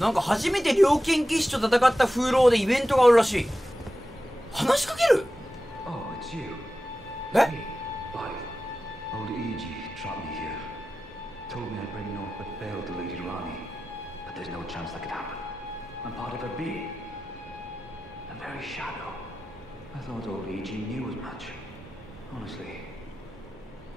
なんか初めて猟犬騎士と戦った風浪でイベントがあるらしい。話しかける？え？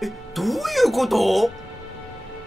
え、どういうこと？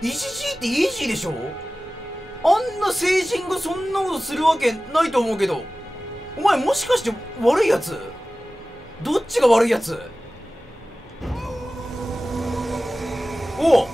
イジジーってイージーでしょあんな成人がそんなことするわけないと思うけどお前もしかして悪いやつどっちが悪いやつお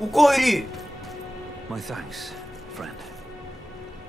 おかえり My thanks, friend.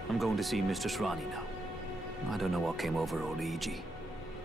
I'm going to see Mistress Rani now. I don't know what came over old E.G.,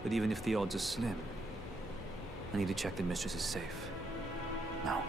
but even if the odds are slim, I need to check the mistress is safe. Now,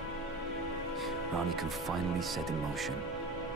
Rani can finally set in motion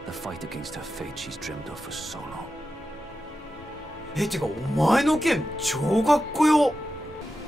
the fight against her fate she's dreamed of for so long. えてかお前の剣超かっこよ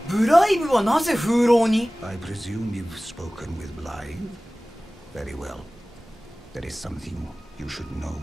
ブライブはなぜ風浪に I presume you've spoken with Blythe? Very well. There is something you should know.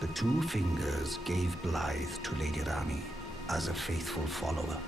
The Two Fingers gave Blythe to Lady Rani as a faithful follower.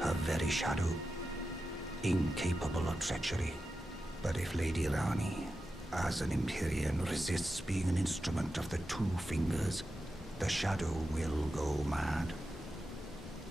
Her very shadow, incapable of treachery. But if Lady Rani, as an Empyrean, resists being an instrument of the Two Fingers, the shadow will go mad,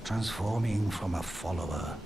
transforming from a follower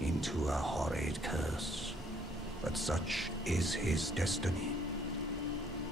into a horrid curse. But such is his destiny.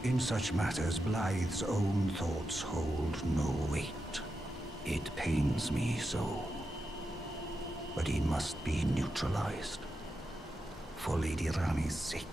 In such matters, Blythe's own thoughts hold no weight. It pains me so. But he must be neutralized. For Lady Rani's sake.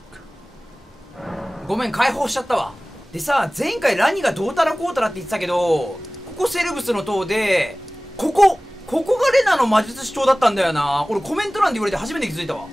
ごめん解放しちゃったわ。でさ前回ラニがどうたらこうたらって言ってたけどここセルブスの塔でここここがレナの魔術師塔だったんだよな。俺コメント欄で言われて初めて気づいたわ。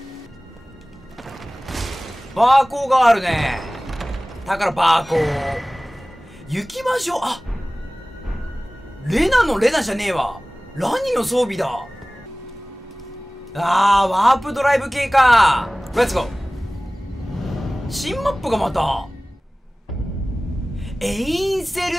バーコーがあるね。だからバーコー。雪魔女あレナのレナじゃねえわ。ラニの装備だ。あーワープドライブ系か。レッツゴー新マップがまたエインセル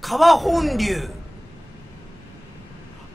川本流。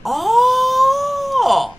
ああ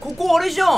ここあれじゃん。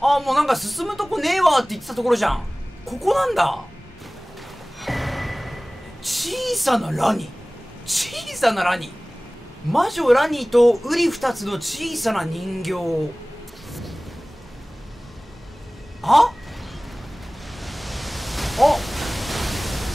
あーもうなんか進むとこねえわって言ってたところじゃん。ここなんだ。小さなラニ。小さなラニ。魔女ラニとウリ二つの小さな人形。あ？あ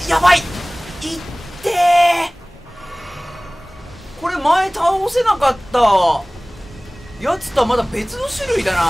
やばい！いってこれ前倒せなかった。やつとはまだ別の種類だな。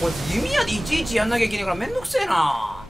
こいつ弓矢でいちいちやんなきゃいけないからめんどくせえな。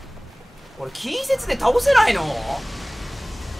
これ近接で倒せないの？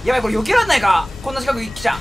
やばいこれ避けらんないか。こんな近くに来ちゃ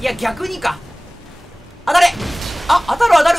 いや逆にか。当たれあ当たる当たる。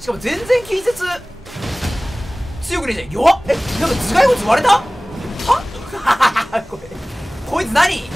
しかも全然近接強くねえじゃん。弱っ。えなんか頭蓋骨割れた？は？これこいつ何？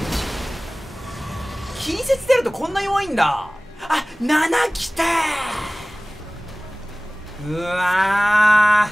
近接出るとこんな弱いんだ。あ7きた。うわ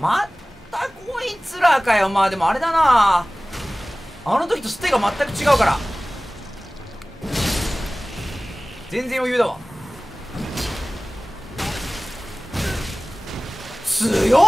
またこいつらかよ。まあでもあれだな。あの時とステが全く違うから。全然余裕だわ。強っ。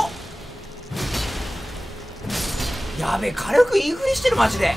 やべえ火力インフレしてるマジで。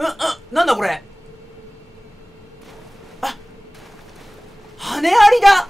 うんうんなんだこれ。あ羽ありだ。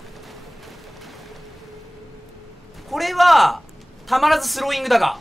これはたまらずスローイングだが。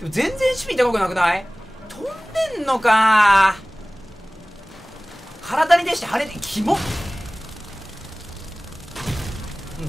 でも全然守備高くなくない？飛んでんのか。体に出して跳ねてキモ。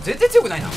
全然強くないな。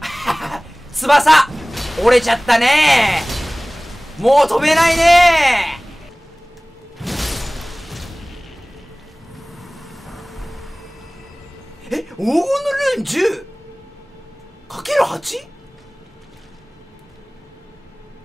翼。折れちゃったね。もう飛べないね。え黄金のルーン 10? かける 8?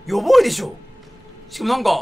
やばいでしょ。しかもなんかう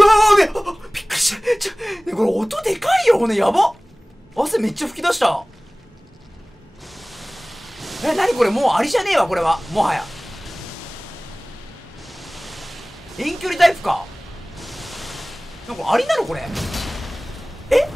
わうわあびっくりした。ちょ、ね、これ音でかいよ骨やば汗めっちゃ吹き出した。え何これ？もうアリじゃねえわこれは。もはや。遠距離タイプか。なんかアリなのこれ。え？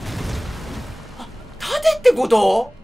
あ縦ってこと？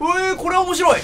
えー、これ面白い。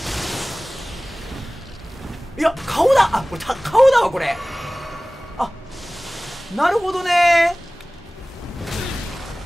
いや顔だ。あこれ顔だわこれ。あなるほどね。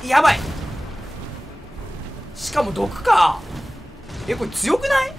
やばい。しかも毒か。えこれ強くない？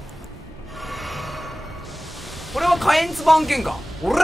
これは火炎ツ番犬か。おれ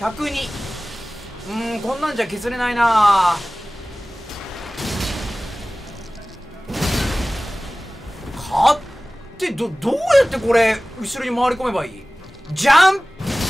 ！102うんこんなんじゃ削れないな。かってどどうやってこれ後ろに回り込めばいい？ジャン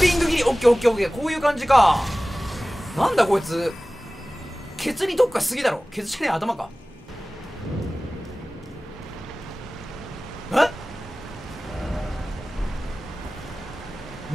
ピング切り。オッケーオッケーオッケー。こういう感じか。なんだこいつ。ケツに特化しすぎだろ。ケツじゃねえ頭か。え？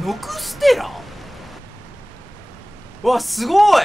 ノクステラ？わすごい。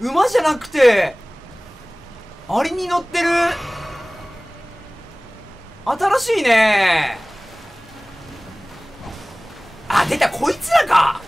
馬じゃなくてアリに乗ってる。新しいね。あ出たこいつらか。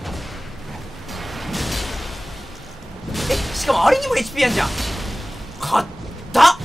えしかもアリにも HP やんじゃん。買った。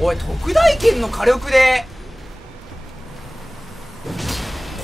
おい特大剣の火力で。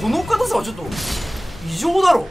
この硬さはちょっと異常だろ。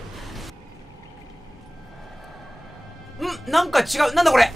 ん？なんか違う。なんだこれ。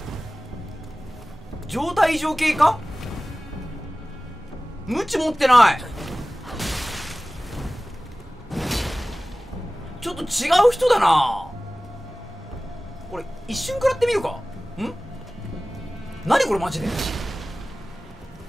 状態異常系か？ムチ持ってない。ちょっと違う人だな。これ一瞬食らってみるか。ん？何これマジで？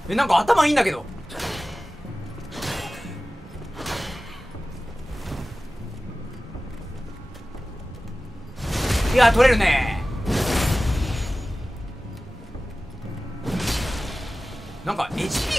えなんか頭いいんだけど。いや取れるね。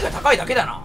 が高いだけだな。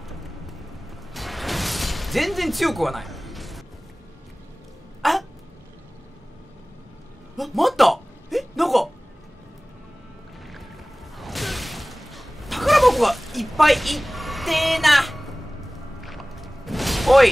全然強くはない。ああ待った。え？なんか。宝箱がいっぱいいってえな。おい。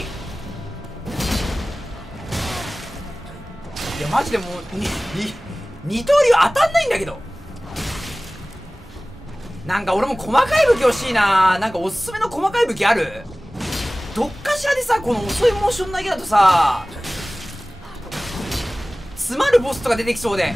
いやマジでもうにに 二刀流当たんないんだけど。なんか俺も細かい武器欲しいな。なんかおすすめの細かい武器ある？どっかしらでさこの遅いモーション投げだとさ詰まるボスとか出てきそうで。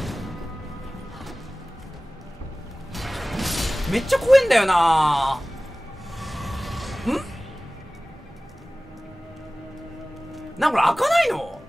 めっちゃ怖えんだよな。ん？なんかこれ開かないの？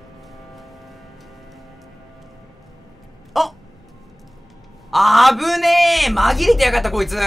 あぶねえ。紛れてやがったこいつ。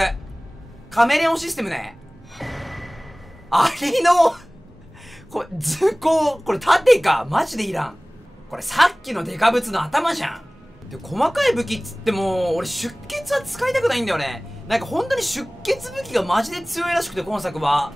カメレオンシステムね。アリのこれ図工これ縦か。マジでいらん。これさっきのデカブツの頭じゃん。で細かい武器っつっても俺出血は使いたくないんだよね。なんか本当に出血武器がマジで強いらしくて今作は。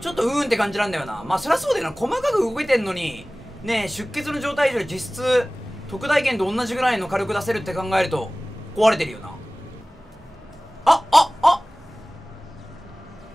ちょっとうーんって感じなんだよな。まあそりゃそうだよな。細かく動いてんのに。ね出血の状態以上で実質特大剣と同じぐらいの火力出せるって考えると。壊れてるよな。あああ。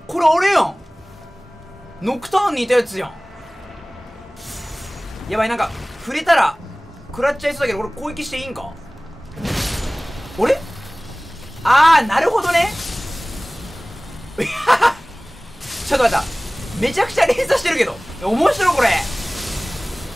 これあれやん。ノクターンにいたやつやん。やばいなんか触れたら食らっちゃいそうだけどこれ攻撃していいんか？あれああなるほどね。ちょっと待った。めちゃくちゃ連鎖してるけど。面白いこれ。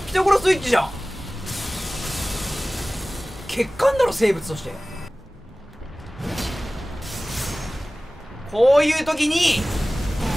ピタゴラスイッチじゃん。血管だろ生物として。こういう時に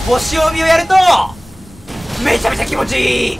星帯をやるとめちゃめちゃ気持ちいい。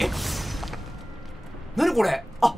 何これ？あ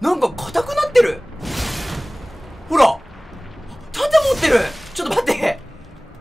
なんか硬くなってる。ほら盾持ってる。ちょっと待って。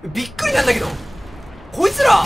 びっくりなんだけどこいつら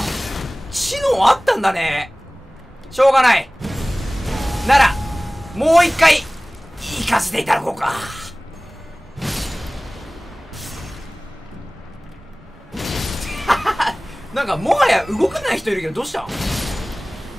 知能あったんだね。しょうがない。ならもう一回行かせていただこうか。なんかもはや動かない人いるけどどうした？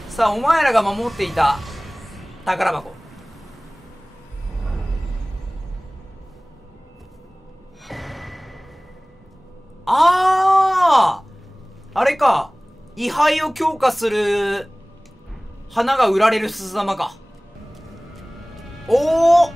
さあお前らが守っていた宝箱。あああれか。位牌を強化する花が売られる鈴玉か。おお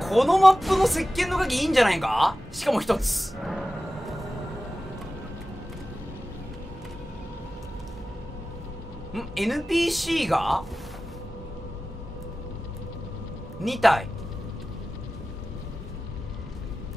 このマップの石鹸の鍵いいんじゃないか？しかも一つ。ん？NPC が？2体。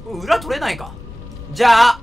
裏取れないか。じゃあ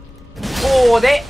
こうで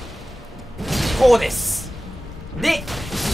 こうです。で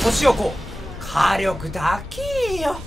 星をこう。火力だけよ。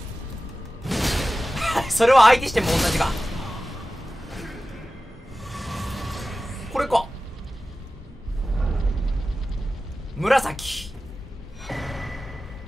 それは相手しても同じか。これか。紫。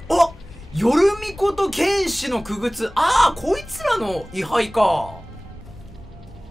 あ夜巫女と剣士の傀儡ああこいつらの位牌か。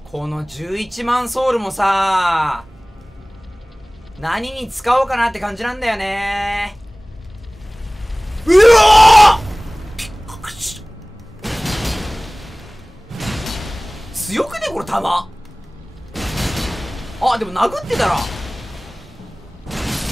この11万ソウルもさ何に使おうかなって感じなんだよね。うわびっくりした。強くねこれ弾。あでも殴ってたら。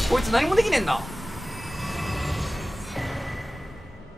こいつ何もできねえんだ。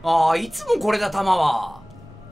ああいつもこれだ弾は。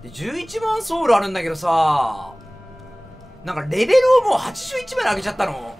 で11万ソウルあるんだけどさ。なんかレベルをもう81まで上げちゃったの。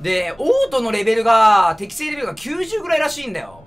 でオートのレベルが適正レベルが90ぐらいらしいんだよ。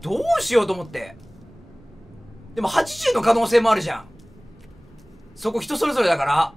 どうしようと思って。でも80の可能性もあるじゃん。そこ人それぞれだか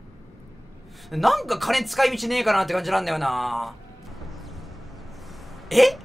ら。なんか金使い道ねえかなって感じなんだよな。え？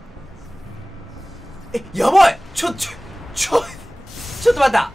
えやばい！ちょちょちょ ちょっと待った。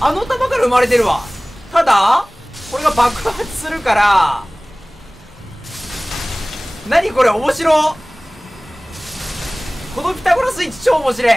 あの弾から生まれてるわ。ただこれが爆発するから何これ面白このピタゴラスイッチ超面白い。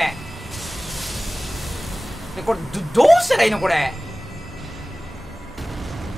でこれどどうしたらいいのこれ。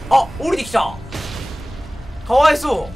あ降りてきた。かわいそ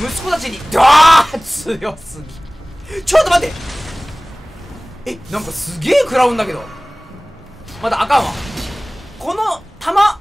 う。息子たちにダー強すぎ。ちょっと待って。えなんかすげえ食らうんだけど。まだあかんわ。この弾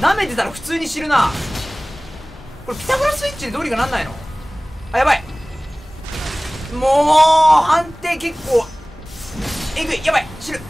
舐めてたら普通に知るな。これピタゴラスイッチでどうにかなんないの？あやばい。もう判定結構。えぐい。やばい。知る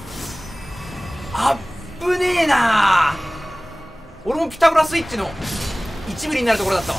あっぶねえな。俺もピタゴラスイッチの1ミリになるところだったわ。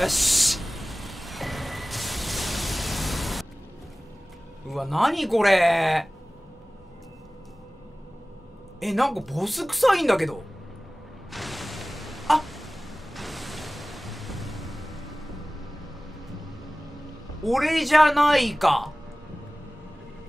よし。うわ何これ？えなんかボス臭いんだけど。あっ。俺じゃないか。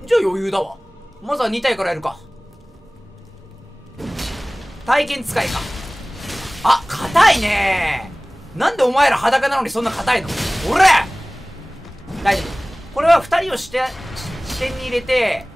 じゃあ余裕だわ。まずは2体からやるか。体験使いか。あ硬いね。なんでお前ら裸なのにそんな硬いの？俺大丈夫。これは2人をして視点に入れて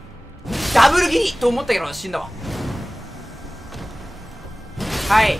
ダブル切りと思ったけど死んだわ。はい。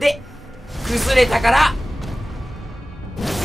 で崩れたから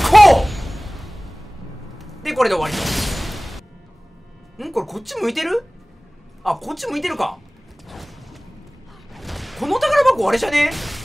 こう！でこれで終わり。とん？これこっち向いてる？あこっち向いてるか。この宝箱あれじゃね？え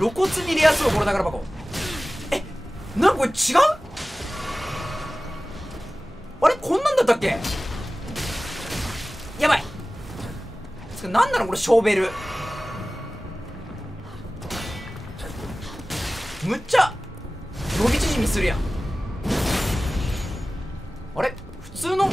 露骨にレアそうこの宝箱。えなんかこれ違う？あれこんなんだったっけ？やばい。つかなんなのこれショーベル。むっちゃ伸び縮みするやん。あれ？普通の？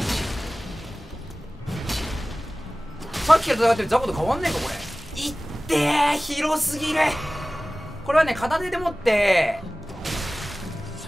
さっきから戦ってるザコと変わんねえかこれ。いってー広すぎる。これはね片手で持って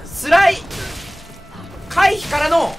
スライ回避からの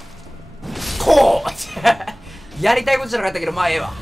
こう。やりたいことじゃなかったけどまあええわ。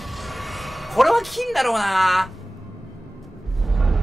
これは金だろうな。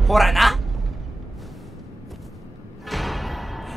ほらな。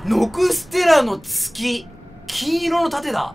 ノクステラの月。金色の盾だ。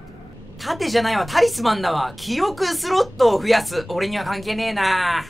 盾じゃないわ。タリスマンだわ。記憶スロットを増やす。俺には関係ねえな。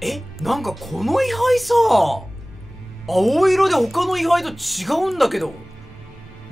えなんかこの位牌さ。青色で他の位牌と違うんだけど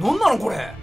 なんなのこれ？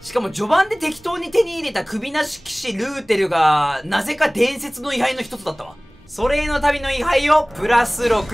しかも序盤で適当に手に入れた首なし騎士ルーテルが、なぜか伝説の位牌の一つだったわ。それへの旅の位牌をプラス6。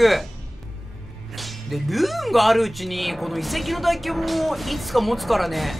で、ルーンがあるうちに、この遺跡の体験もいつか持つからね、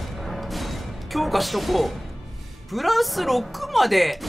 強化しとこう。プラス6まで、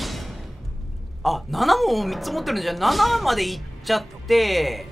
あ、7も3つ持ってるんじゃ、7までいっちゃって、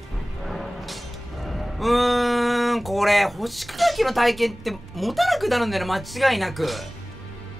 うーん、これ、星砕きの体験って持たなくなるんだよな、間違いなく。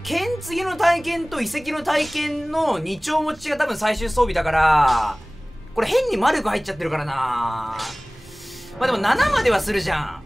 剣継ぎの体験と遺跡の体験の2丁持ちが多分最終装備だから、これ変に丸く入っちゃってるからなまあでも7まではするじゃん。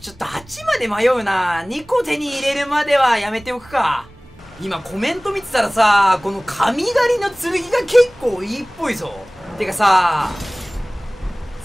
ちょっと8まで迷うな2個手に入れるまではやめておくか。今コメント見てたらさ、この神狩りの剣が結構いいっぽいぞ。てかさ、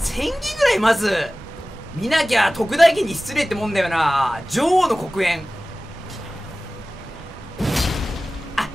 戦技ぐらいまず見なきゃ特大家に失礼ってもんだよな。女王の黒煙。あ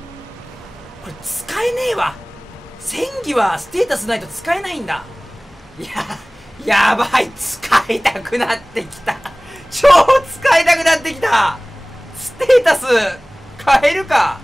これ使えねえわ。戦技はステータスないと使えないんだ。いややばい。使いたくなってきた。超使いたくなってきた。ステータス変えるか。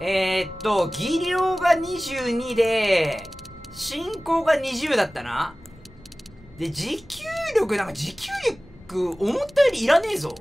えー、っと技量が22で進行が20だったな。で、持久力、なんか持久力、思ったよりいらねえぞ。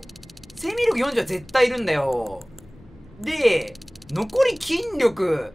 生命力40は絶対いるんだよ。で、残り筋力。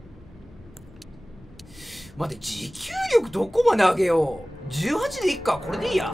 待って、持久力どこまで上げよう？18でいっか。これでいいや。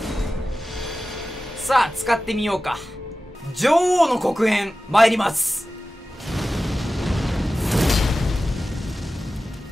さあ、使ってみようか。女王の黒煙、参ります。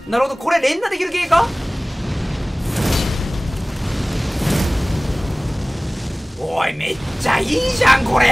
なるほど、これ連打できる系か？おいめっちゃいいじゃんこれ。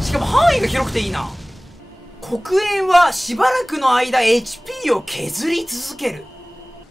しかも範囲が広くていいな。黒煙はしばらくの間 HP を削り続ける。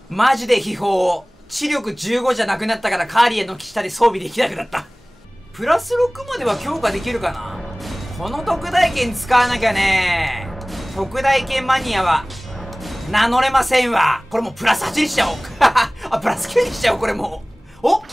マジで秘宝知力15じゃなくなったからカーリエの下で装備できなくなった。プラス6までは強化できるかな。この特大剣使わなきゃね。特大剣マニアは。名乗れませんわ。これもうプラス8 にしちゃおう。あプラス9にしちゃおうこれもう。お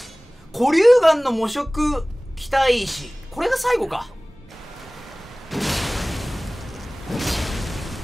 古流岩の模色期待石これが最後か。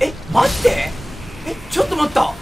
え待って。えちょっと待った。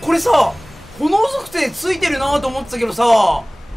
これさ炎属性ついてるなと思ってたけどさ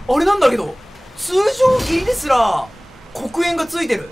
あれなんだけど通常切りですら黒煙がついてる。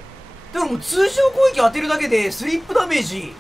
だからもう通常攻撃当てるだけでスリップダメージ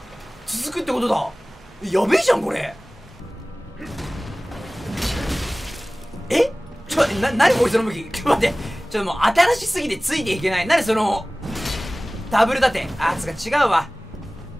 続くってことだ。やべえじゃんこれ。え？ちょっと待って、な、なにこいつの武器 ちょっと待って。ちょっともう新しすぎてついていけない。なにその、ダブル立て。あ、つか違うわ。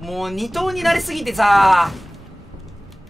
もう二頭になりすぎてさ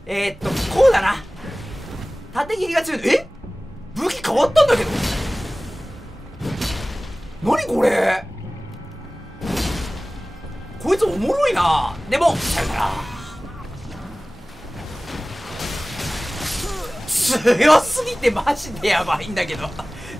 えー、っと、こうだな。縦切りが強いの。え？武器変わったんだけど何これ？こいつおもろいなでもさよなら強すぎてマジでやばいんだけど。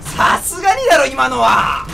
さすがにだろ今のは。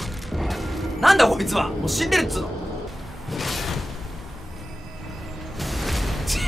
なんだこいつは。もう死んでるっつうの。ち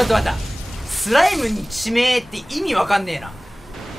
ょっと待った。スライムに地名って意味わかんねえな。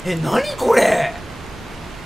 え何これ。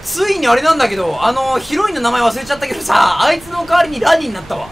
ついにあれなんだけどあのヒロインの名前忘れちゃったけどさあいつの代わりにラニーになったわ。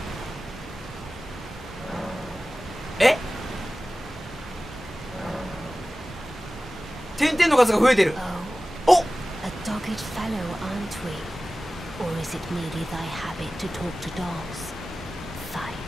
点々の数が増えてるお A dogged fellow, aren't we? Or is it merely thy habit to talk to dolls? Fine.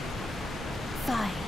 Fine.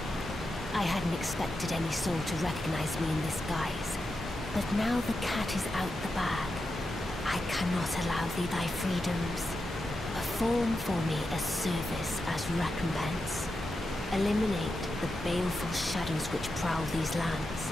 I hadn't expected any soul to recognize me in this guise. But now the cat is out the bag. I cannot allow thee thy freedoms. Perform for me a service as recompense. Eliminate the baleful shadows which prowl these lands.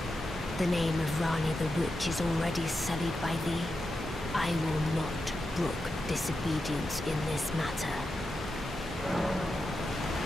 The name of Rani the Witch is already sullied by thee. I will not brook disobedience in this matter.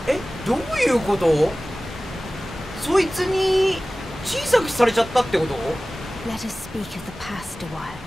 えどういうことそいつに小さくされちゃったってこと Let us speak of the past a while.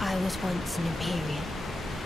I was once an Empyrean,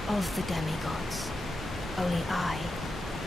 of the demigods. Only I,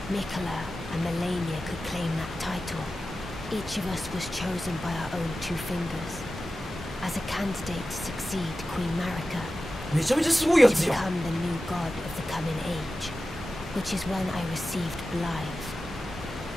Mikola, and Melania could claim that title. Each of us was chosen by our own two fingers as a candidate to succeed Queen Marika. To become the new god of the coming age, which is when I received Blythe,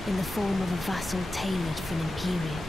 in the form of a vassal tailored for an Imperium,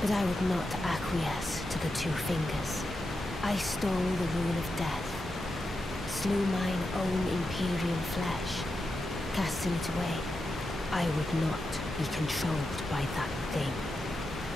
but I would not acquiesce to the two fingers. I stole the rule of death, slew mine own Imperium flesh, casting it away I would not be controlled by that thing.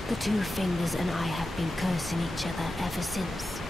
The Two Fingers and I have been cursing each other ever since,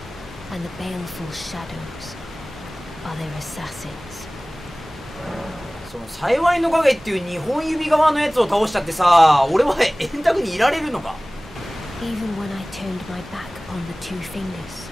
and the baleful shadows are their assassins. その幸いの影っていう日本指側のやつを倒したってさ俺は円卓にいられるのか Even when I turned my back upon the Two Fingers,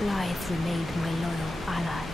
Blythe remained my loyal ally.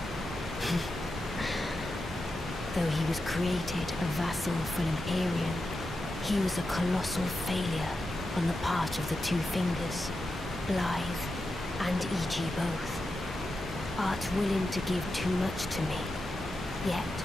Though he was created a vassal for an Imperium, he was a colossal failure on the part of the Two Fingers, Blythe and E.G. both. Art willing to give too much to me, yet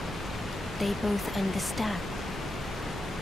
they both understand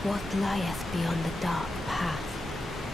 what lieth beyond the dark path,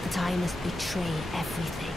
that I must betray everything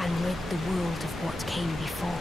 and rid the world of what came before.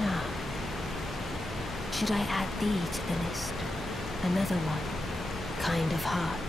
Ah. Should I add thee to the list? Another one. Kind of heart.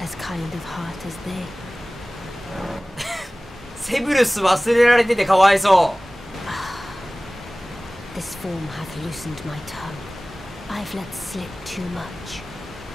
As kind of heart as they. セブルス忘れられててかわいそ This form hath loosened my tongue. I've let slip too much.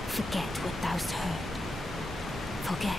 Forget what thou'st heard. Forget.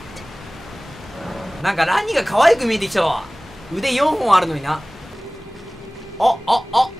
うなんかランニが可愛く見えてきたわ腕4本あるのになあああ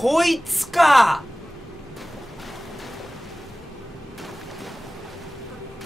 こいつか。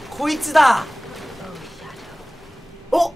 こいつだ。お。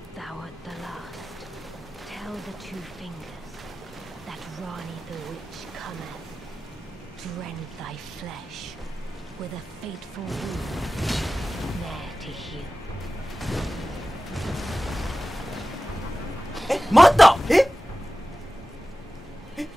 え待った。え？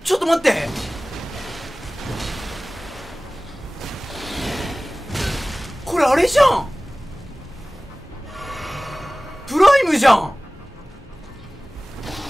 ちょっと待って。これあれじゃん。プライムじゃん。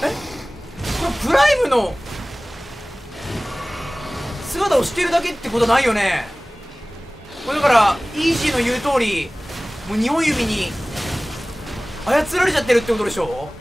え？これプライムの姿をしてるだけってことないよね。これだからイージーの言う通りもう2本指に操られちゃってるってことでしょ？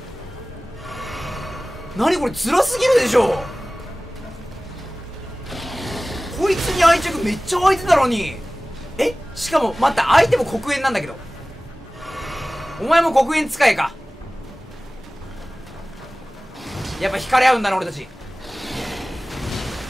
何これ辛すぎるでしょ？こいつに愛着めっちゃ湧いてたのに。えしかも待った相手も黒煙なんだけど。お前も黒煙使えか。やっぱ惹かれ合うんだな俺たち。ちょっ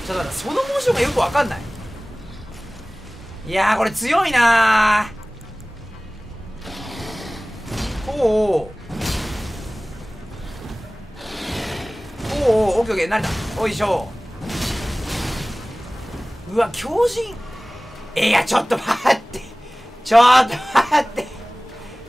と待ってそのモーションがよくわかんない。いやこれ強いなー。ほうおうおうオッケーオッケー慣れた。おいしょ。うわ強靭いやちょっと待って。ちょっと待って。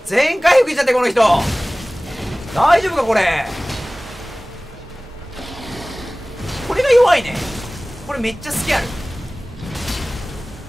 全回復いっちゃってこの人。大丈夫かこれ？これが弱いね。これめっちゃ好きある。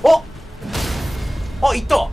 お！あいった。ほ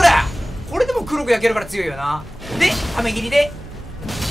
ら！これでも黒く焼けるから強いよな。でため切りで。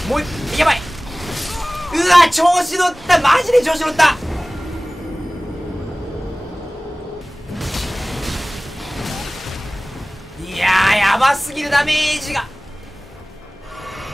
もう一やばい。うわ調子乗った。マジで調子乗った。やーやばすぎるダメージが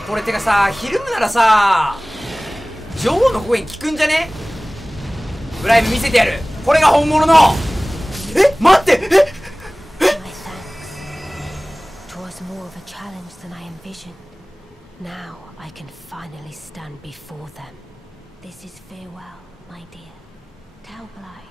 これてかさひるむならさ女王の声に効くんじゃねブライブ見せてやるこれが本物のえ待ってえ thanks. 'Twas more of a challenge than I envisioned. Now I can finally stand before them. This is farewell, my dear. Tell Blythe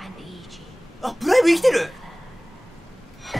and Eiji. あブライブ生きてる捨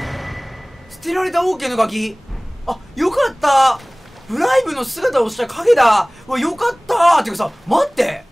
てられた王家のガキ。あよかった。ブライブの姿をした影だ。わよかった。っていうかさ待って。ね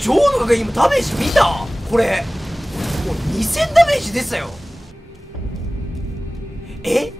女王の影今ダメージ見た？これ。もう2000ダメージ出てたよ。え？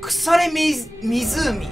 腐れみ湖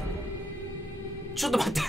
ちょっと待って。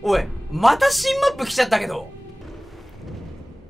おいまた新マップ来ちゃったけど。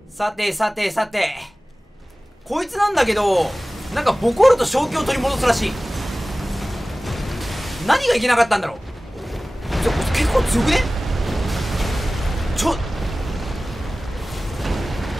さてさてさて。こいつなんだけどなんかボコると正気を取り戻すらしい。何がいけなかったんだろう？ちょ結構強くね？ちょ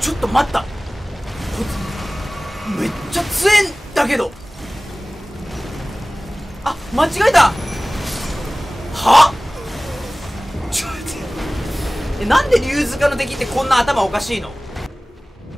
ちょっと待った。こいつめっちゃ強えんだけど。あ間違えた。は？ちょっと待って。えなんで竜塚の敵ってこんな頭おかしいの？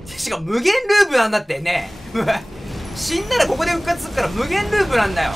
しかも無限ループなんだってね。死んだらここで復活するから無限ループなんだよ。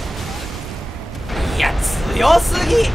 いや強すぎ。い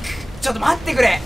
くちょっと待ってくれ。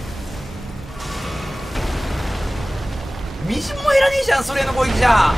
みじも減らねえじゃんそれの攻撃じゃ。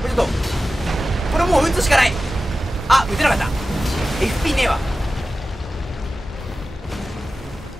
これちょっとこれもう撃つしかない。あ撃てなかった。FP ねえわ。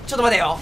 ちょっと待てよ。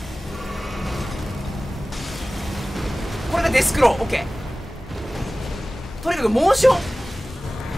これがデスクローオッケー。とにかくモーション。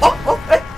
ああえ？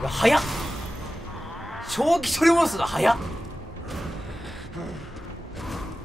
いや早っ。正気取り戻すの早っ。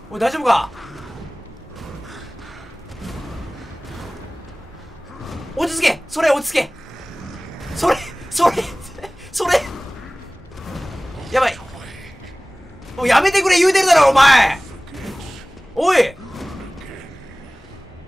おい大丈夫か？落ち着け。それ落ち着け。それそれそれ。やばい。おいやめてくれ言うてるだろお前。おい。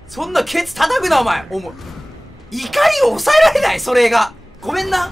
そんなケツ叩くなお前。おも怒りを抑えられないそれが。ごめんな。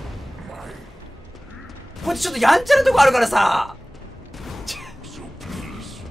こっちちょっとやんちゃなとこあるからさ。ちょ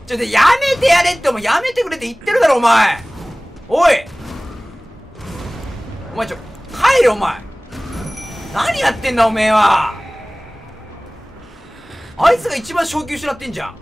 ちょっとやめてやれってお前やめてくれって言ってるだろお前。おい。お前ちょ帰れお前。何やってんだおめえは。あいつが一番昇級失ってんじゃん。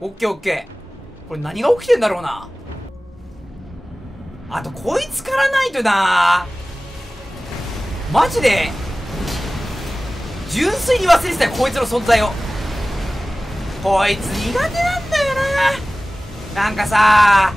オッケーオッケー。これ何が起きてんだろうな。あとこいつからないとな。マジで。純粋に忘れてたよこいつの存在を。こいつ苦手なんだよな。なんかさ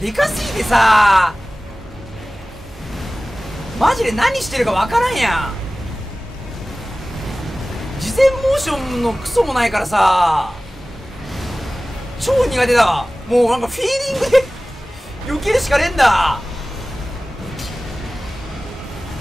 でかすぎてさマジで何してるかわからんやん。事前モーションのクソもないからさ超苦手だわ。もうなんかフィーリングで避けるしかねえんだ。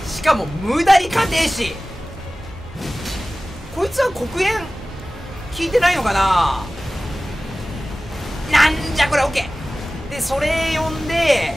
しかも無駄に勝てえし。こいつは黒煙効いてないのかな。なんじゃこれ OK でそれ呼んで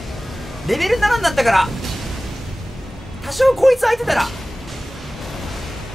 レベル7になったから多少こいつ空いてたら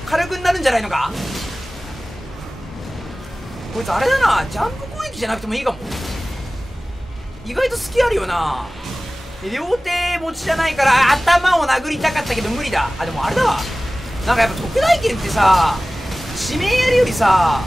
軽くなるんじゃないのか。こいつあれだなジャンプ攻撃じゃなくてもいいかも。意外と隙あるよな。両手持ちじゃないから頭を殴りたかったけど無理だ。あでもあれだわ。なんかやっぱ特大剣ってさ指名やるよりさ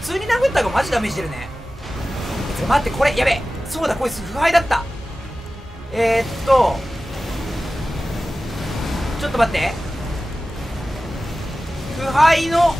普通に殴った方がマジダメージ出るね。ちょ待ってこれやべそうだこいつ腐敗だった。えー、っとちょっと待って。腐敗の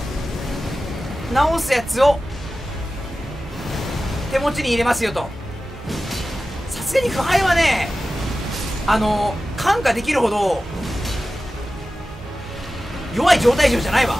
直すやつを手持ちに入れますよと。すがに腐敗はねあの感化できるほど弱い状態上じゃないわ。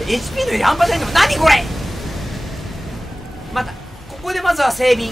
HP のより半端じゃないでも何これ？またここでまずは整備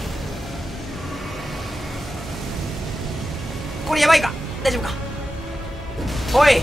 これやばいか？大丈夫か？おい。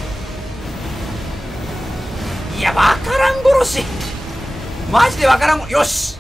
いやわからん殺し。マジでわからん。よし。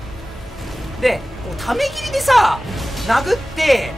でこうため切りでさ殴って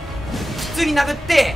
通に殴って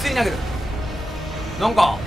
普通に殴る。なんか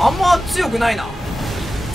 あんま強くないな。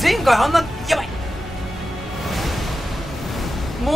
前回あんなやばい。もう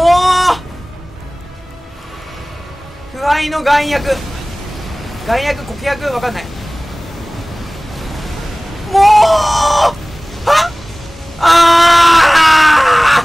腐敗の眼薬。眼薬黒薬わかんない。もうはっ！あ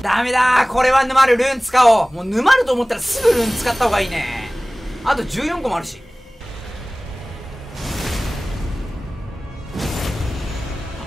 ー！ダメだこれは沼るルーン使おう。もう沼ると思ったらすぐルーン使った方がいいね。あと14個もあるし。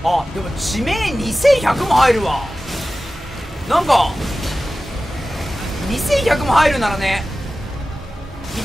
あでも地名2100も入るわ。なんか2100も入るならね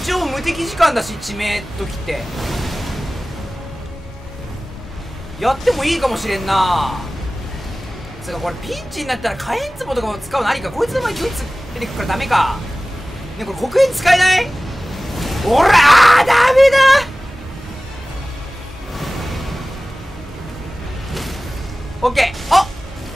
一応無敵時間だし地名時って。やってもいいかもしれんな。つうかこれピンチになったら火炎壺とかも使うのありか。こいつの前にドイツ出てくるからダメか。ねこれ黒煙使えない？おらーダメだ！オッケー。あ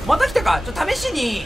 また来たか。ちょっと試しに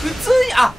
普通にあ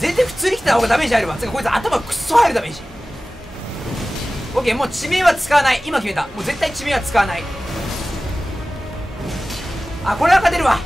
全然普通に来た方がダメージ入るわ。つかこいつ頭くっそ入るダメージ。オッケーもう地名は使わない。今決めた。もう絶対地名は使わない。あこれは勝てるわ。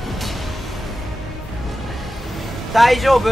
大丈夫。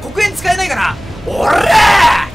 黒煙使えないかな。おら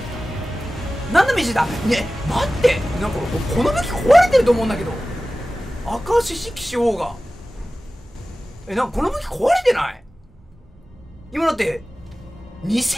何の道だ？ね待って。なんかこの武器壊れてると思うんだけど。赤獅子騎士王が。えなんかこの武器壊れてない？今だって2000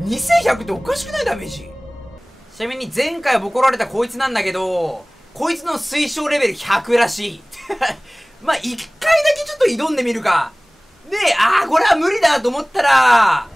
2100っておかしくない？ダメージ。ちなみに前回ボコられたこいつなんだけどこいつの推奨レベル100らしい。まあ一回だけちょっと挑んでみるか。でああこれは無理だと思ったら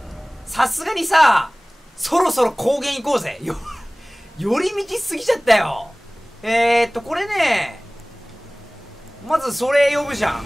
さすがにさそろそろ高原行こうぜ。よ寄り道すぎちゃったよ。えー、っとこれねまずそれ呼ぶじゃん。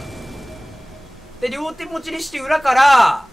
で両手持ちにして裏から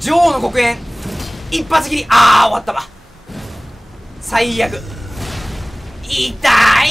女王の黒煙。一発切り。ああ終わったわ。最悪。痛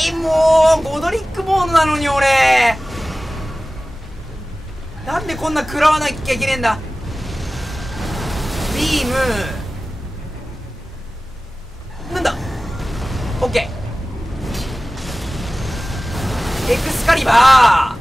いもう。ゴドリックボーンなのに俺。なんでこんな食らわなきゃいけねえんだ。ビームなんだオッケーエクスカリバ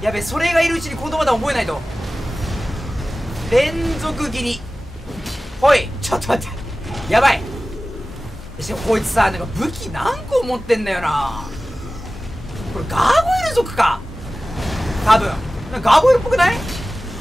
ー。やべそれがいるうちに言葉だ覚えないと。連続斬り。ほいちょっと待って。やばい。しこいつさなんか武器何個持ってんだよな。これガーゴイル族か。多分。ガーゴイルっぽくない？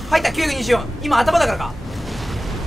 入った924今頭だからか。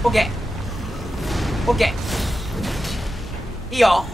オッケーオッケーいいよ。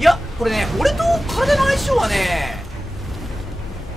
いやこれね俺と体の相性はね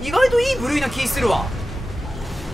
意外といい部類な気するわ。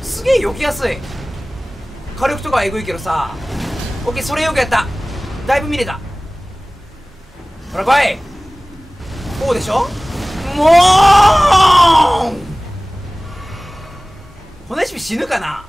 すげえ避けやすい。火力とかはえぐいけどさ。オッケーそれよくやった。だいぶ見れた。ほら来いこうでしょ？もう骨しび死ぬかな？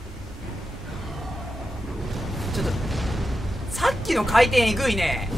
さっきの回転えぐいね。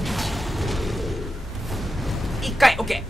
一回オッケ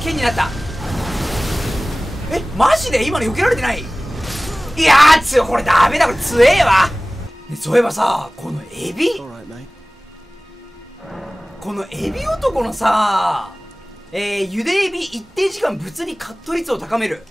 ー。剣になった。えマジで？今の避けられてない？いやー強いこれダメだ。これ強えわ。でそういえばさこのエビ。このエビ男のさえー、ゆでエビ一定時間物理カット率を高める。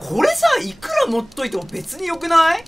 これさいくら持っといても別によくない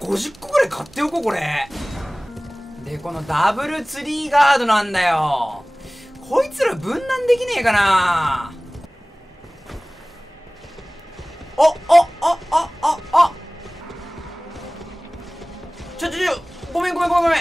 ?50 個ぐらい買っておこうこれ。でこのダブルツリーガードなんだよ。こいつら分断できねえかな。おおおおおお。ちょちょちょごめんごめんごめんごめん。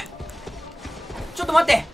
ちょっと待って。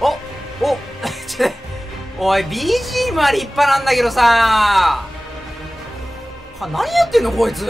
おお。ちょおい BGM は立派なんだけどさ。は何やってんのこいつ。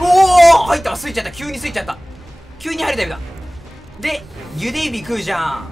おお入ったスイッチやった。急にスイッチやった。急に入るタイプだ。でゆでエビ食うじゃん。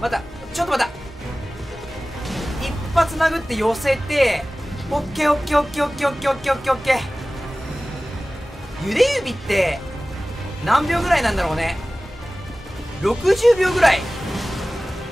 またちょっと待った。一発殴って寄せてオッケーオッケーオッケーオッケーオッケーオッケーオッケーオッケー。ゆで指って何秒ぐらいなんだろうね。60秒ぐらい。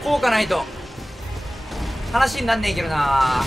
効果ないと。話になんねえけどな。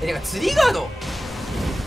えてかツリーガード。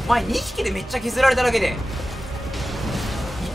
前2匹でめっちゃ削られただけで。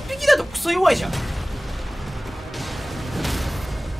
1匹だとクソ弱いじゃん。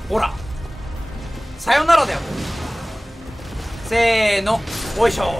ほら。さよならだよ。せーの。おいしょ。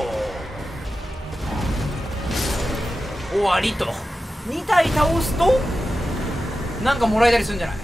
終わりと。2体倒すとなんかもらえたりするんじゃない？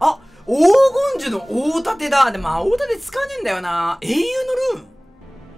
あ黄金樹の大盾だ。でもあ大盾使わねえんだよな。英雄のルーン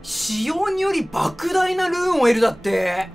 使用により莫大なルーンを得るだって。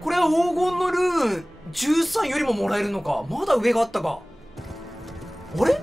これは黄金のルーン13よりももらえるのか。まだ上があったか。あれ？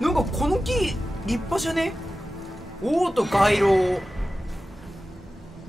なんかこの木立派じゃね？王と街路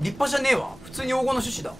立派じゃねえわ。普通に黄金の種子だ。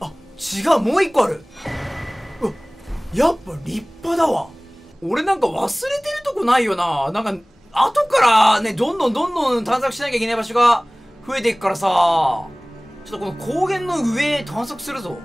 あ違うもう一個ある。うわやっぱ立派だわ。俺なんか忘れてるとこないよな。なんか後からねどんどんどんどん探索しなきゃいけない場所が増えていくからさ。ちょっとこの高原の上探索するぞ。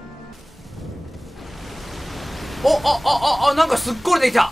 おああああなんかすっごいできた。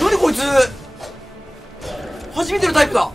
何こいつ初めてのタイプだ。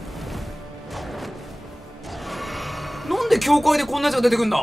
なんで教会でこんなやつが出てくんだ？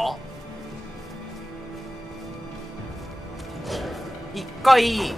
一回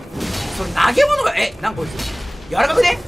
それ投げ物がえなんこいつ柔らかくね？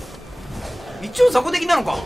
一応雑魚的なのか。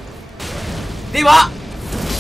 では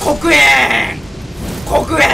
黒煙黒煙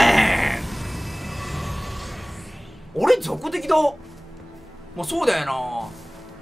俺雑魚的だ？まあそうだよな。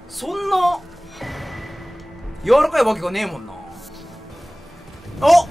そんな柔らかいわけがねえもんな。お！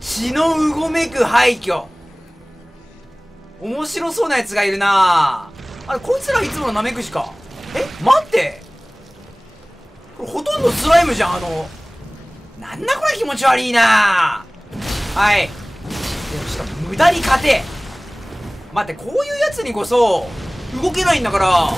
血のうごめく廃墟。面白そうなやつがいるな。あれこいつらいつものナメクジか。え待って。これほとんどスライムじゃんあの。なんだこれ気持ち悪いな。はい。でもしかも無駄に勝て。待ってこういうやつにこそ動けないんだから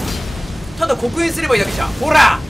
ただ黒煙すればいいだけじゃん。ほら。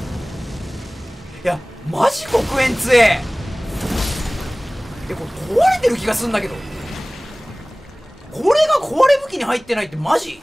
いやマジ黒煙強え。えこれ壊れてる気がすんだけど。これが壊れ武器に入ってないってマジ？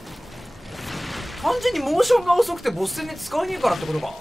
単純にモーションが遅くてボス戦で使えねえからってことか。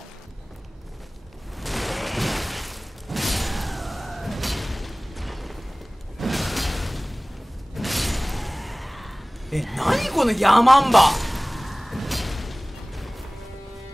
え何このヤマンバ。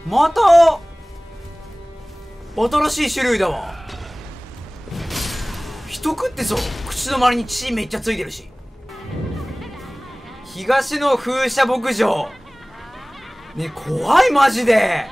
また新しい種類だわ。人食ってそう。口の周りに血めっちゃついてるし。東の風車牧場。ね怖いマジで。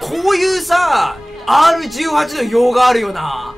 こういうさ R18 の用があるよな。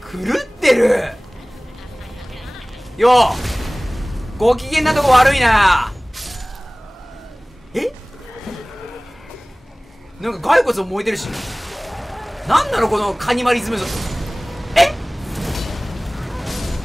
狂ってる。よご機嫌なとこ悪いな。え？なんか骸骨も燃えてるし。なんなのこのカニバリズム。え？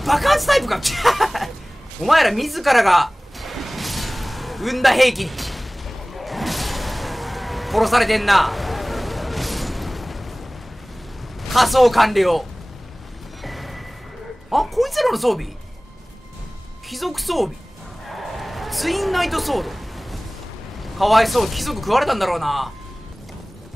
爆発タイプか。お前ら自らがんだ兵器殺されてんな。仮装完了あこいつらの装備。貴族装備。ツインナイトソード。かわいそう貴族食われたんだろうな。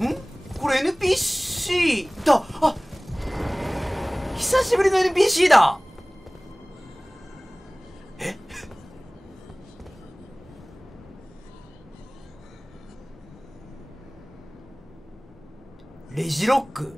ん？これ NPC だ。あ久しぶりの NPC だ。え？レジロック。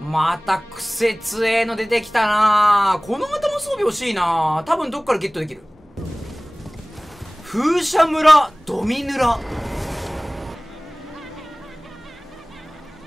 またクセ強えの出てきたな。この頭装備欲しいな。多分どっからゲットできる。風車村ドミヌラ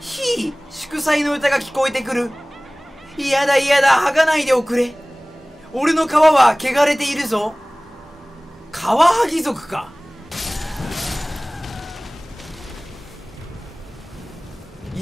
ひい祝祭の歌が聞こえてくる。嫌だ嫌だ剥がないでおくれ。俺の皮は汚れているぞ。カワハギ族か。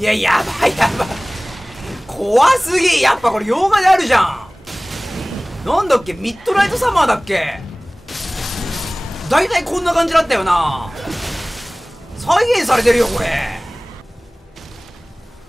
いややばいやばい。怖すぎ。やっぱこれ洋画であるじゃん。なんだっけ？ミッドナイトサマーだっけ？大体こんな感じだったよな。再現されてるよこれ。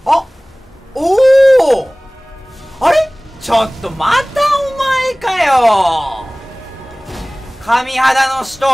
あおおあれ？ちょっとまたお前かよ。髪肌の人。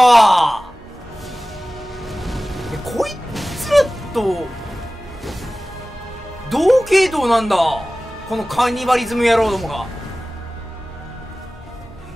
えこいつらと同系統なんだ。このカニバリズム野郎どもが。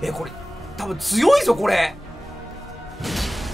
えこれ多分強いぞこれ。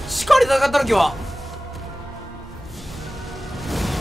力で戦った時は。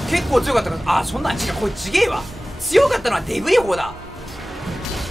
結構強かったから。あそんなん違う。これちげえわ。強かったのはデブい方だ。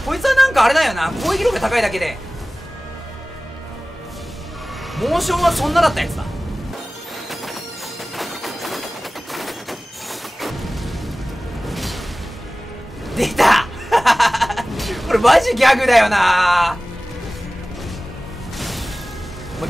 こいつはなんかあれだよな。攻撃力が高いだけで。モーションはそんなだったやつだ。出た。これマジギャグだよな。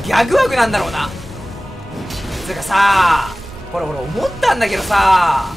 ギャグ枠なんだろうな。つうかさこれ俺思ったんだけどさ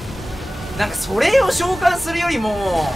なんかそれを召喚するよりも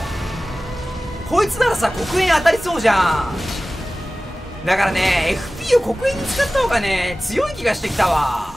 こいつならさ黒煙当たりそうじゃん。だからね FP を黒煙に使った方がね強い気がしてきたわ。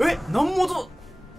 えなんもと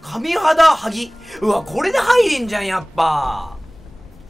髪肌はぎ。うわこれで入れんじゃんやっぱ。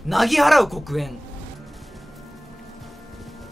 なぎ払う黒煙。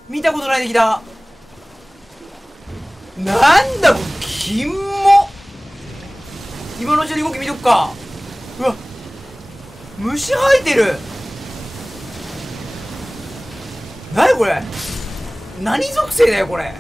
見たことない敵だ。なんだこれキモ。今のうちに動き見とくか。うわ虫生えてる。何これ。何属性だよこれ。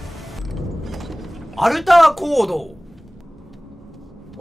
アルターコード。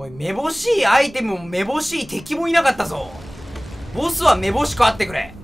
おいめぼしいアイテムもめぼしい敵もいなかったぞ。ボスはめぼしくあってくれ。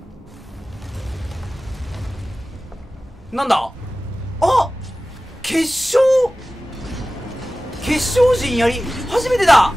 なんだ？あ決勝？決勝陣やり初めてだ。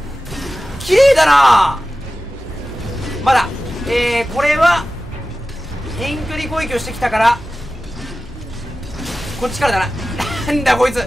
綺麗だな。まだえー、これは遠距離攻撃をしてきたからこっちからだな。なんだこいつ。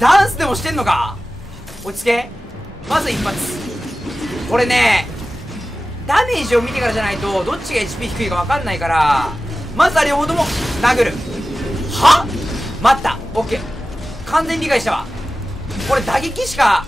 ダンスでもしてんのか？落ち着け。まず一発。これねダメージを見てからじゃないとどっちが HP 低いか分かんないからまずは両方とも殴る。は？待った。オッケー。完全に理解したわ。これ打撃しか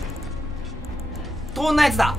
通んないやつだ。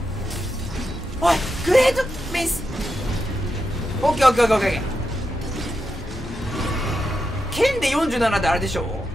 おいグレートミス。オッケーオッケーオッケーオッケー剣で47ってあれでしょ？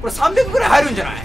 これ300ぐらい入るんじゃない？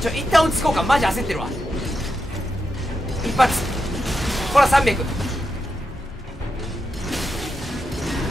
ちょ一旦落ち着こうか。マジ焦ってるわ。一発。これは300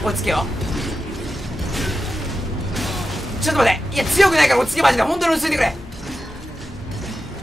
落ち着けよ。ちょっと待って。いや強くないから落ち着けマジで。本当に落ち着いてくれ。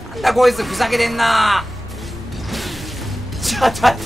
なんだこいつふざけてんな。ちょっと待って。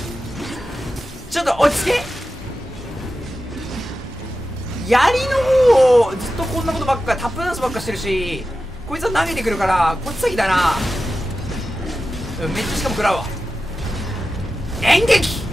ちょっと落ち着け。槍の方をずっとこんなことばっかタップダンスばっかしてるし。こいつは投げてくるからこっち先だな。めっちゃしかも食らうわ。演劇。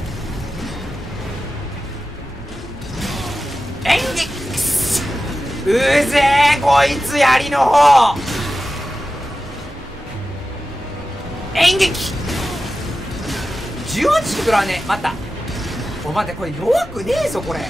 演劇くす。うぜえこいつ槍の方。演劇。18しか食らわね。え待った。お待ってこれ弱くねえぞこれ。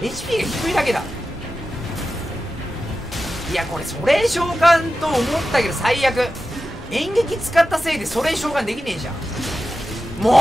HP が低いだけだ。いやこれそれ召喚と思ったけど最悪。演劇使ったせいでそれ召喚できねえじゃん。もう！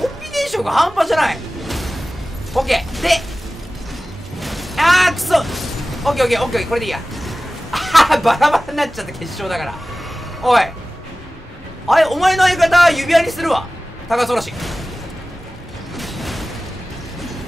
コンビネーションが半端じゃない。OK であーくそ。OKOKOK これでいいや。あーバラバラになっちゃった決勝だから。おい。あれお前の相方指輪にするわ。高空し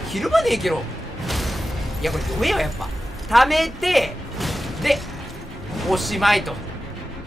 ひるまねえけど。いやこれ弱えわやっぱ。貯めてでおしまいと。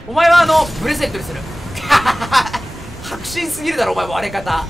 お前はあのブレスレットにする。迫真すぎるだろお前割れ方。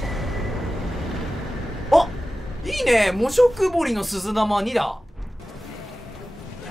あいいね。模色彫りの鈴玉2だ。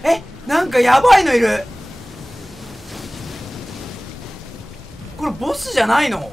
えなんかやばいのいる。これボスじゃないの？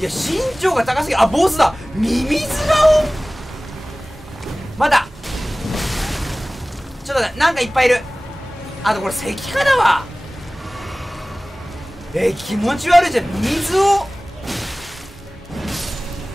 いや身長が高すぎあボスだ。ミミズ顔まだ。ちょっとなんかいっぱいいる。あとこれ石化だわ。えー、気持ち悪いじゃん。水を。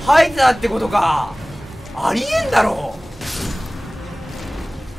吐いてたってことか。ありえんだろ。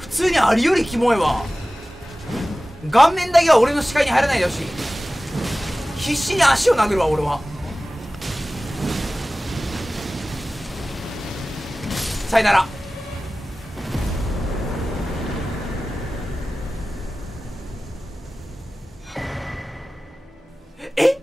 普通にありよりキモいわ。顔面だけは俺の視界に入らないでほしい。必死に足を殴るわ俺は。さよなら。え？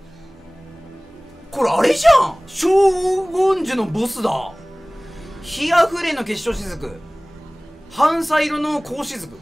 これあれじゃん。将軍樹のボスだ。火あふれの結晶雫。半彩色の光雫。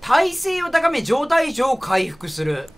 耐性を高め状態異常を回復する。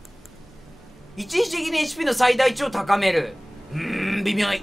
一時的に HP の最大値を高める。うーん微妙。い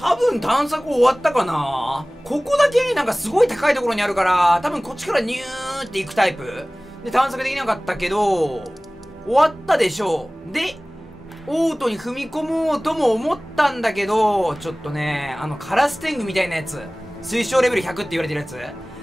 多分探索終わったかな。ここだけなんかすごい高いところにあるから多分こっちからニューって行くタイプ。で探索できなかったけど終わったでしょう。でオートに踏み込もうとも思ったんだけどちょっとねあのカラス天狗みたいなやつ。推奨レベル100って言われてるやつ。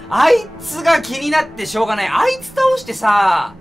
あいつが気になってしょうがない。あいつ倒してさ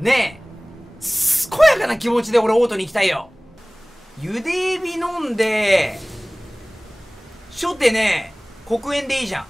ねえ健やかな気持ちで俺オートに行きたいよ。ゆでエビ飲んで初手ね黒煙でいいじゃん。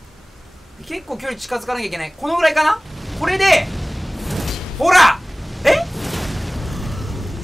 結構距離近づかなきゃいけない。このぐらいかな？これでほらえ？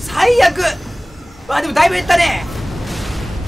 最悪。あでもだいぶ減ったね。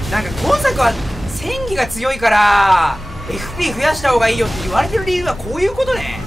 なんか今作は戦技が強いから FP 増やした方がいいよって言われてる理由はこういうことね。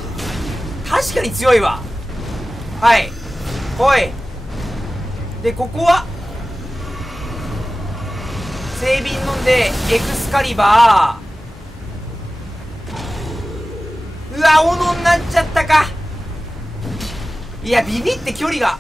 確かに強いわ。はい。来い。でここは整瓶飲んでエクスカリバー。うわ斧になっちゃったか。いやビビって距離が。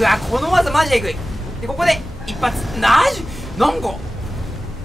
うわこの技マジでえぐい。でここで一発。なじなんか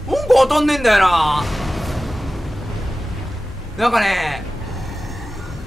なんか当たんねえんだよな。なんかね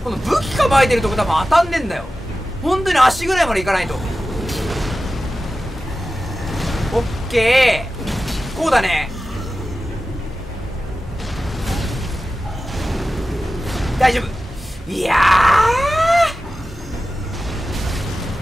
この武器構えてるとこ多分当たんねえんだよ。本当に足ぐらいまでいかないと。オッケー。こうだね。大丈夫。いや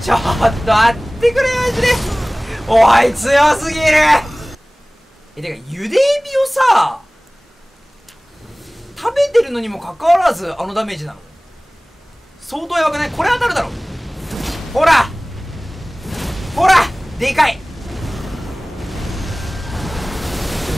ちょっと待ってくれマジで。おい強すぎる。えてか茹でエビをさ食べてるのにもかかわらずあのダメージなの？相当やばくない？これ当たるだろ。ほら。ほら。でかい。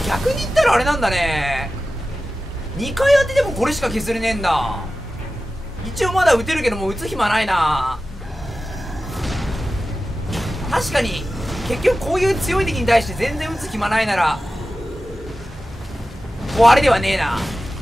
逆に言ったらあれなんだね。2回当ててもこれしか削れねえんだ。一応まだ撃てるけどもう撃つ暇ないな。確かに結局こういう強い敵に対して全然撃つ暇ないならこうあれではねえな。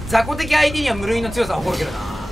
雑魚的相手には無類の強さを誇るけどな。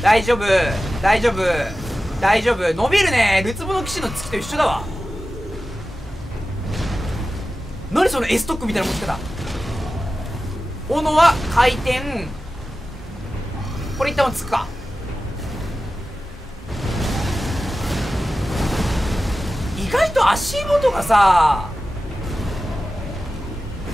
大丈夫大丈夫大丈夫。伸びるね。ルツボの騎士の月と一緒だわ。何その S トックみたいな持ち方。斧は回転。これ一旦もつくか。外と足元がさ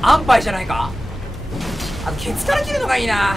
安牌じゃないか。あとケツから切るのがいいな。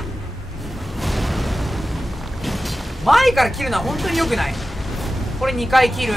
前から切るのは本当に良くない。これ2回切る。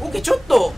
オッケーちょっと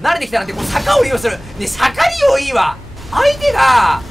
慣れてきたなってこれ坂を利用する。ね坂利用いいわ。相手が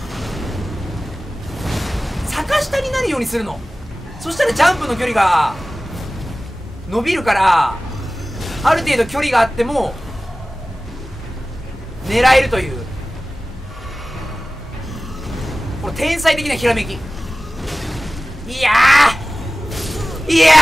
坂下になるようにするの。そしたらジャンプの距離が伸びるからある程度距離があっても狙えるという。これ天才的なひらめき。いやいや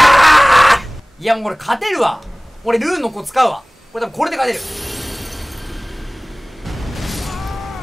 いやもうこれ勝てるわ。俺ルーンの子使うわ。これ多分これで勝てる。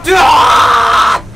ドゥワー。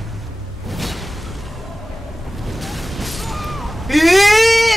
え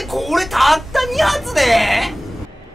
えー、これたった2発で？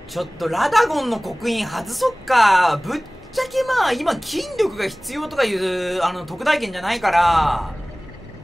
ちょっとラダゴンの刻印外そっか。ぶっちゃけまあ今筋力が必要とかいうあの特大剣じゃないから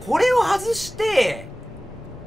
これを外して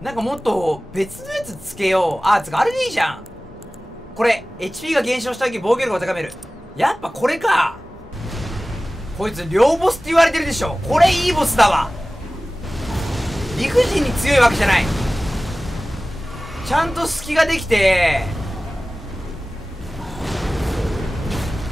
なんかもっと別のやつつけよう。あつかあれでいいじゃんこれ HP が減少した時防御力を高める。やっぱこれか。こいつ両ボスって言われてるでしょ。これいいボスだわ。理不尽に強いわけじゃない。ちゃんと隙ができて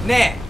ねえ。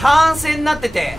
単線になってて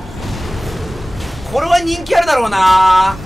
これは人気あるだろうな。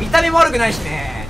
見た目も悪くないしね。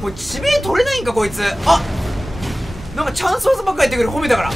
これ地名取れないんかこいつ。あなんかチャンス技ばっかやってくる。褒めたから。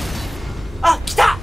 あ来た。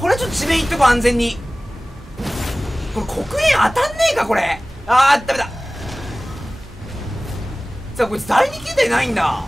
これはちょっと地名いっとこ安全に。これ黒煙当たんねえかこれ。あーダメだ。さあこいつ第二形態ないんだ。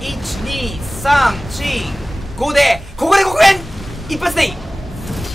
12345でここで黒煙一発でいい。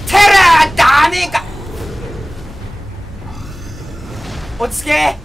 テラーダメか。落ち着け。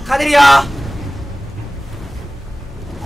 勝てるよ。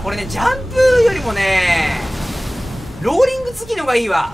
これねジャンプよりもねローリング付きのがいいわ。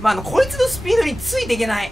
まああのこいつのスピードについていけない。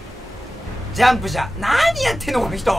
ジャンプじゃ何やってんのこの人。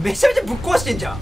めちゃめちゃぶっ壊してんじゃん。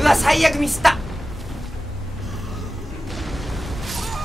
うわ最悪ミスった。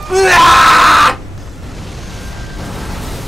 うわ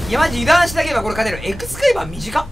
いやマジ油断しなければこれ勝てる。エクスカリバー短っ。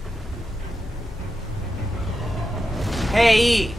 ヘイ。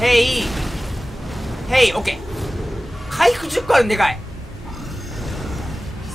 ヘイ。ヘイオッケー回復10個あるんでかい。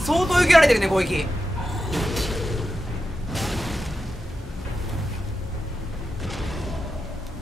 相当避けられてるね攻撃。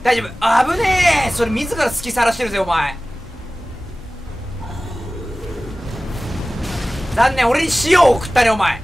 大丈夫。危ねえ。それ自ら突きさらしてるぜお前。残念。俺に塩を送ったねお前。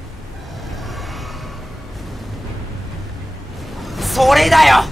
それだよ。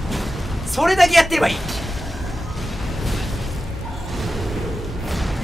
それだけやってればいい。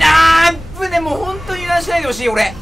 あーぶねもう本当に油断しないでほしい俺。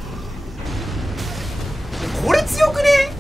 これ強くね？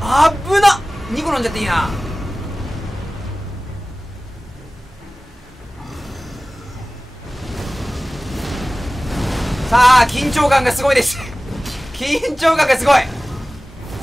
あっぶな！2個飲んじゃっていいな。さあ緊張感がすごいです。緊張感がすごい。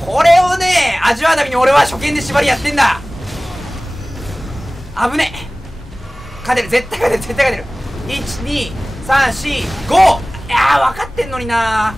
これをね味わうために俺は初見で縛りやってんだ。危ねえ。勝てる。絶対勝てる。絶対勝てる。12345いや分かってんのにな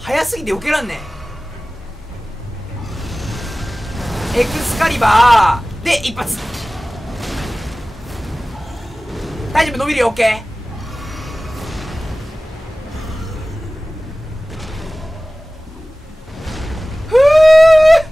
早すぎて避けらんねえエクスカリバー。で一発。大丈夫伸びるよ OK ふー。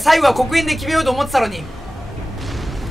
最後は黒煙で決めようと思ってたのに。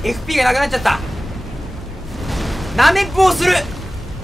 FP がなくなっちゃった。なめっぽをする。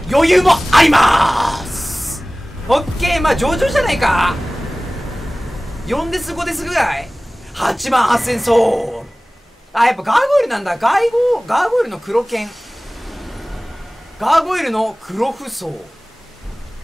余裕もありまーす。オッケー。まあ上々じゃないか。4です5ですぐらい。8万8000ソウルあやっぱガーゴイルなんだ。ガーゴガーゴイルの黒剣。ガーゴイルの黒不装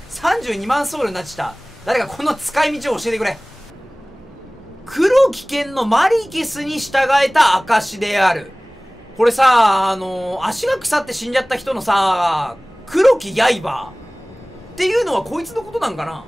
32万ソウルになっちゃった。誰かこの使い道を教えてくれ。黒危険のマリキスに従えた証である。これさあの足が腐って死んじゃった人のさ黒き刃っていうのはこいつのことなんかな？